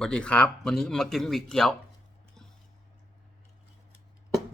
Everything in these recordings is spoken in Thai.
สวัสดีครับ วันนี้มากินวีเกี๊ยว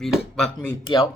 มีบักหมี่เกี๊ยว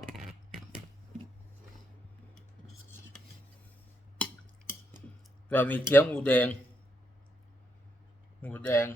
แดงหมี่เกี๊ยวหมูแดง หมูแดง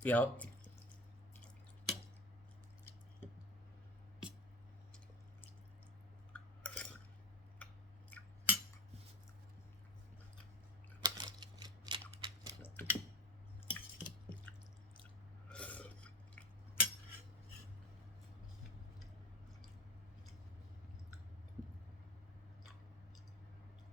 เกี๊ยว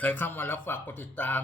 ใครเข้ามาแล้วฝากกดติดตาม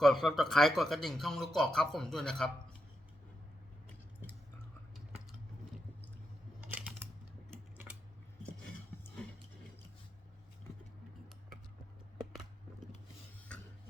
กดซับสไครต์กดกระดิ่งช่องลูกกอกครับผมด้วยนะครับ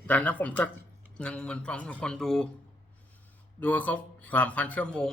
ดังนั้นผมจะหนึ่งหมื่นสองหมื่นคนดู ดูเขาสามพันชั่วโมง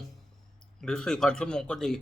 หรือสี่พันชั่วโมงก็ดี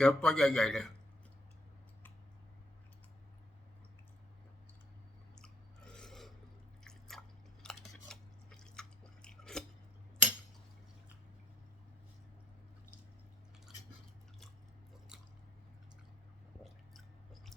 เกี๊ยวตัวใหญ่ๆเลย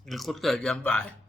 นี่ก๋วยเตี๋ยยามบ่าย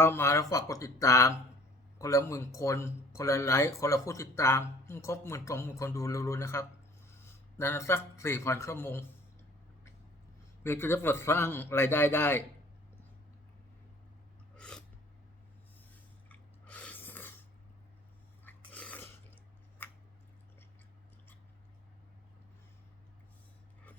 ก็มาแล้วฝากกดติดตาม คนละหมื่นคน คนละไลค์คนละผู้ติดตามครบหมื่นสองหมื่นคนดูรู้ๆนะครับดังนั้นสักสี่พันชั่วโมงเพื่อจะได้เปิดสร้างรายได้ได้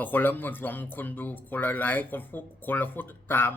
ขอคนละหมื่นสองคนดูคนละไลค์คนผู้คนละผู้ติดตาม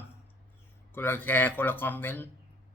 คนละแชร์คนละคอมเมนต์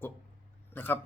กดนะครับ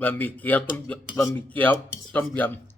บะหมี่เกี๊ยวต้มยำบะหมี่เกี๊ยวต้มยำ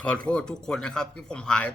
ขอโทษทุกคนนะครับ ที่ผมหาย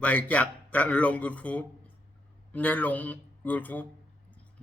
ไปจากการลง YouTube ไม่ได้ลง YouTube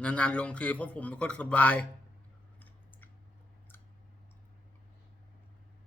นานๆลงทีเพราะผมไม่ค่อยสบาย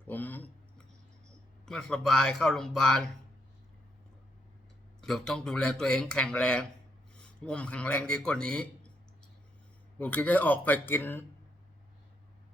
ผมไม่สบายเข้าโรงพยาบาลเดี๋ยวต้องดูแลตัวเองแข็งแรงผมแข็งแรงดีกว่านี้ผมจะได้ออกไปกิน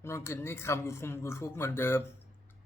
นอนกินนี่คำยูทูบยูทูบเหมือนเดิม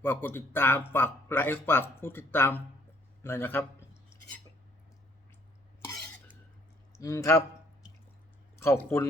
ฝากกดติดตามฝากไลค์ฝากผู้ติดตามหน่อยนะครับ อืมครับ ขอบคุณ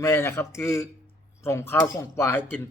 แม่นะครับ ที่ส่งข้าวส่งปลาให้กิน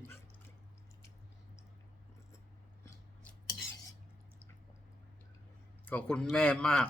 ขอบคุณแม่มาก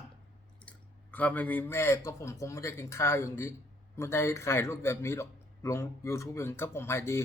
ถ้าไม่มีแม่ก็ผมคงไม่ได้กินข้าวอย่างนี้ ไม่ได้ถ่ายรูปแบบนี้หรอก ลง YouTube องก็ผมหายดี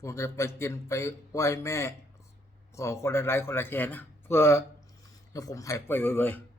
ผมจะไปกินไปไหว้แม่ ขอคนละไลค์คนละแชร์นะ เพื่อให้ผมหายป่วยไวๆ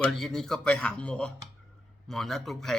วันนี้ก็ไปหาหมอ หมอนัดตูแผล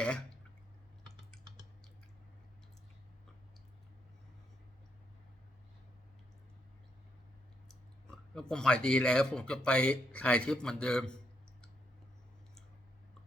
แล้วผมหายดีแล้ว ผมจะไปถ่ายคลิปเหมือนเดิม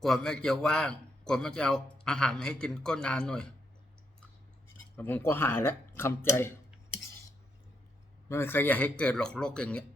กว่าแม่จะว่างกว่าแม่จะเอาอาหารมาให้กินก็นานหน่อยแต่ผมก็หายแล้วคำใจ ไม่มีใครอยากให้เกิดหรอกโรคอย่างเงี้ย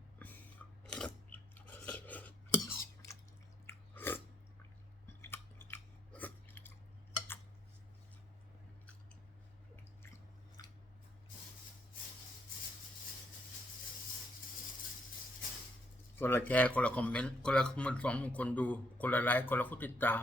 คนละแชร์คนละคอมเมนต์คนละหมื่นสองหมื่นคนดู คนละไลค์คนละผู้ติดตาม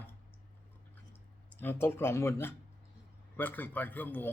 มันครบสองหมื่นนะเว็บสี่พันชั่วโมง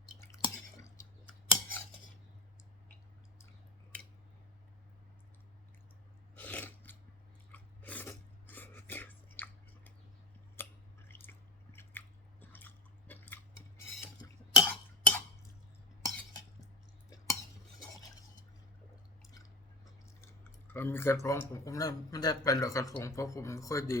มีกระทงผมก็ไม่ได้ไม่ได้ไปหรอกกระทรวงเพราะผมไม่ค่อยดี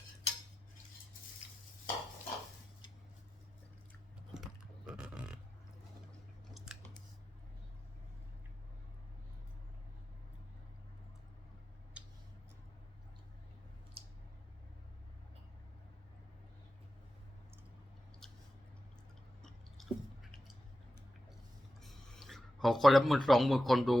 ขอคนละหมื่นสองหมื่นคนดู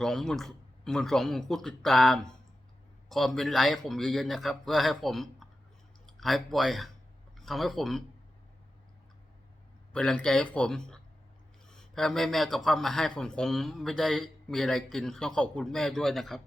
สองหมื่นหมื่นสองหมื่นผู้ติดตาม คอมเมนต์ไลค์ผมเยอะๆนะครับ เพื่อให้ผมหายป่วยทำให้ผม เป็นแรงใจให้ผม ถ้าแม่แม่กับพ่อมาให้ผมคงไม่ได้มีอะไรกินต้องขอบคุณแม่ด้วยนะครับ